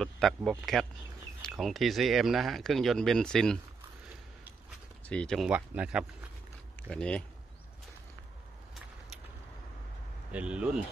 รถตักบ๊อบแคทของ TCM นะฮะ เครื่องยนต์เบนซิน 4 จังหวะนะครับ ตัวนี้ เป็นรุ่น 310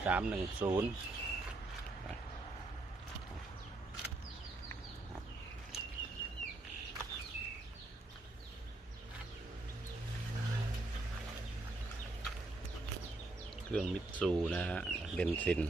เครื่องมิตซูนะฮะ เบนซิน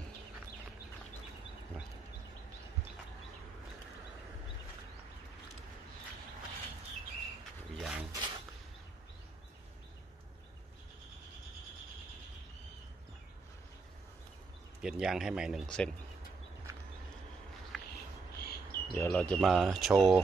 ยาง เปลี่ยนยางให้ใหม่หนึ่งเส้น เดี๋ยวเราจะมาโชว์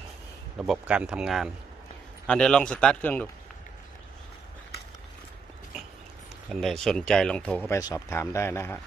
ระบบการทำงานอันเดี๋ยวลองสตาร์ทเครื่องดูท่านใดสนใจลองโทรเข้าไปสอบถามได้นะฮะ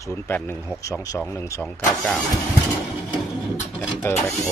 0816221299แท็กเตอร์แบ็คโฮ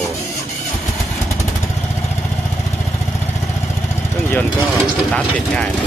เครื่องยนต์ก็สตาร์ทติดง่ายนะ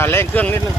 อ่าเร่งเครื่องนิดนึง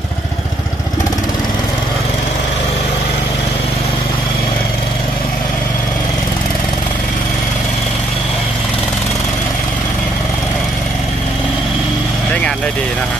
ใช้งานได้ดีนะฮะ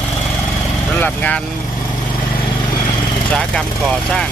สำหรับงานอุตสาหกรรมก่อสร้าง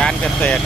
การเกษตร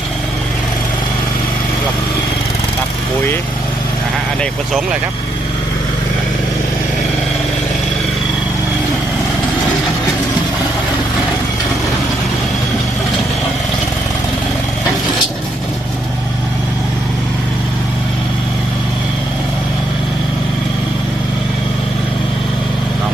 หรับตับปุ๋ยนะฮะอเนกประสงค์เลยครับ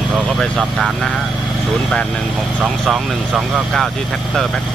โทรก็ไปสอบถามนะฮะ 0816221299 ที่แท็กเตอร์แบ็คโฮ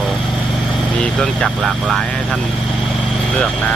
มีเครื่องจักรหลากหลายให้ท่านเลือกนะ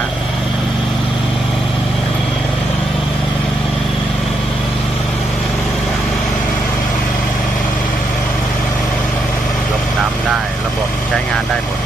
ยกน้ำได้ระบบใช้งานได้หมด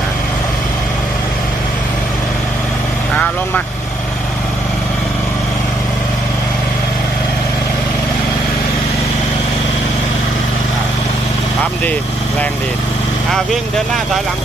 นะอ่าลงมา ดีแรงดีอ่าวิ่งเดินหน้าถอยหลัง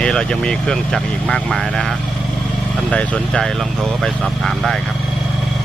นี้เรายังมีเครื่องจักรอีกมากมายนะฮะท่านใดสนใจลองโทรไปสอบถามได้ครับ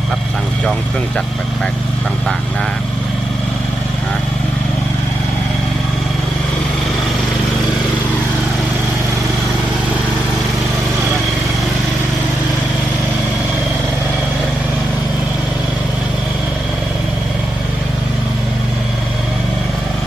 รับสั่งจองเครื่องจักรแปลกๆต่างๆนะฮะฮะ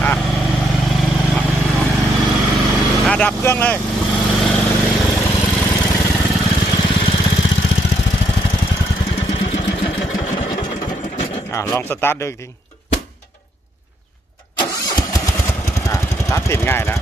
อะอะดับเครื่องเลย ลองสตาร์ทดูอีกทีสตาร์ทติดง่ายแล้ว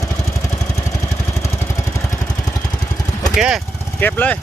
โอเค เก็บเลย